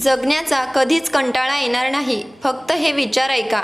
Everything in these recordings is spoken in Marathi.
जगण्याचा कधीच कंटाळा येणार नाही. फक्त हे विचार ऐका.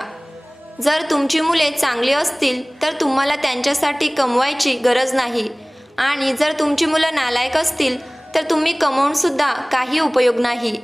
जर तुमची मुले चांगली असतील तर तुम्हाला त्यांच्यासाठी कमवायची गरज नाही. आणि जर तुमची मुलं नालायक असतील तर तुम्ही कमवूनसुद्धा काही उपयोग नाही.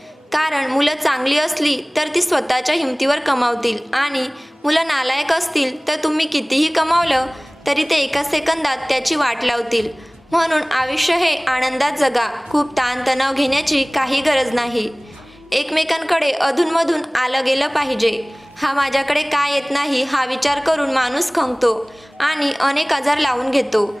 कारण मुलं चांगली असली तर ती स्वतःच्या हिमतीवर कमावतील. आणि मुलं नालायक असतील तर तुम्ही कितीही कमावलं तरी ते एका सेकंदात त्याची वाट लावतील. म्हणून आयुष्य हे आनंदात जगा. खूप ताणतणाव घेण्याची काही गरज नाही. एकमेकांकडे अधूनमधून आलं गेलं पाहिजे. हा माझ्याकडे का येत नाही हा विचार करून माणूस खंगतो आणि अनेक आजार लावून घेतो.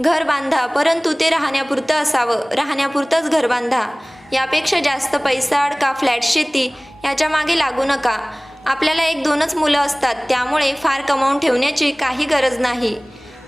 घर बांधा परंतु ते राहण्यापुरतं असावं. राहण्यापुरतंच घर बांधा. यापेक्षा जास्त पैसा अडका फ्लॅट शेती याच्या मागे लागू नका. आपल्याला एक दोनच मुलं असतात त्यामुळे फार कमावून ठेवण्याची काही गरज नाही.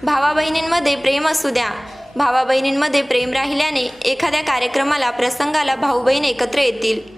भावा बहिणींमध्ये प्रेम असू द्या. भावा बहिणींमध्ये प्रेम राहिल्याने एखाद्या कार्यक्रमाला प्रसंगाला भाऊ बहीण एकत्र येतील.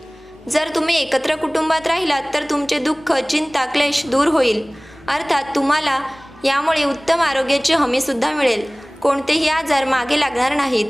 जर तुम्ही एकत्र कुटुंबात राहिलात तर तुमचे दुःख चिंता क्लेश दूर होईल. अर्थात तुम्हाला यामुळे उत्तम आरोग्याची हमीसुद्धा मिळेल. कोणतेही आजार मागे लागणार नाहीत.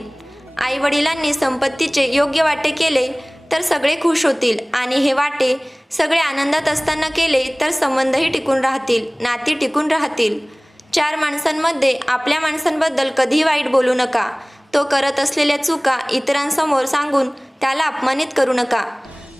आई वडिलांनी संपत्तीचे योग्य वाटे केले तर सगळे खुश होतील. आणि हे वाटे सगळे आनंदात असताना केले तर संबंधही टिकून राहतील नाती टिकून राहतील. चार माणसांमध्ये आपल्या माणसांबद्दल कधीही वाईट बोलू नका. तो करत असलेल्या चुका इतरांसमोर सांगून त्याला अपमानित करू नका.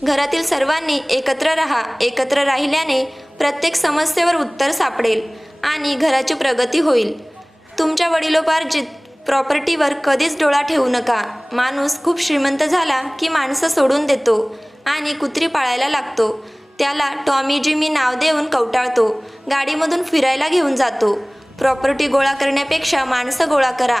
घरातील सर्वांनी एकत्र राहा एकत्र राहिल्याने प्रत्येक समस्येवर उत्तर सापडेल आणि घराची प्रगती होईल. तुमच्या वडिलोपार्जित प्रॉपर्टीवर कधीच डोळा ठेवू नका. माणूस खूप श्रीमंत झाला की माणसं सोडून देतो आणि कुत्री पाळायला लागतो. त्याला टॉमी जिमी नाव देऊन कवटाळतो. गाडीमधून फिरायला घेऊन जातो. प्रॉपर्टी गोळा करण्यापेक्षा माणसं गोळा करा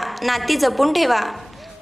नाती जपून ठेवा.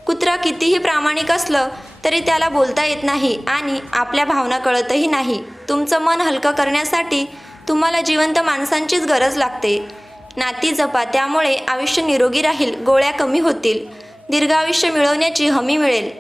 कुत्रा कितीही प्रामाणिक असलं तरी त्याला बोलता येत नाही आणि आपल्या भावना कळतही नाही. तुमचं मन हलकं करण्यासाठी तुम्हाला जिवंत माणसांचीच गरज लागते. नाती जपा त्यामुळे आयुष्य निरोगी राहील गोळ्या कमी होतील. दीर्घायुष्य मिळवण्याची हमी मिळेल.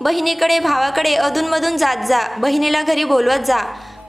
बहिणीकडे भावाकडे अधूनमधून जात जा. बहिणीला घरी बोलवत जा.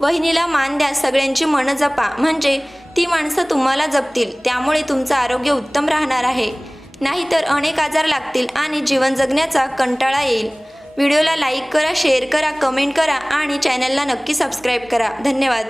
बहिणीला मान द्या सगळ्यांची मनं जपा. म्हणजे ती माणसं तुम्हाला जपतील त्यामुळे तुमचं आरोग्य उत्तम राहणार आहे. नाहीतर अनेक आजार लागतील आणि जीवन जगण्याचा कंटाळा येईल. व्हिडिओला लाईक करा शेअर करा कमेंट करा आणि चॅनलला नक्की सबस्क्राईब करा. धन्यवाद.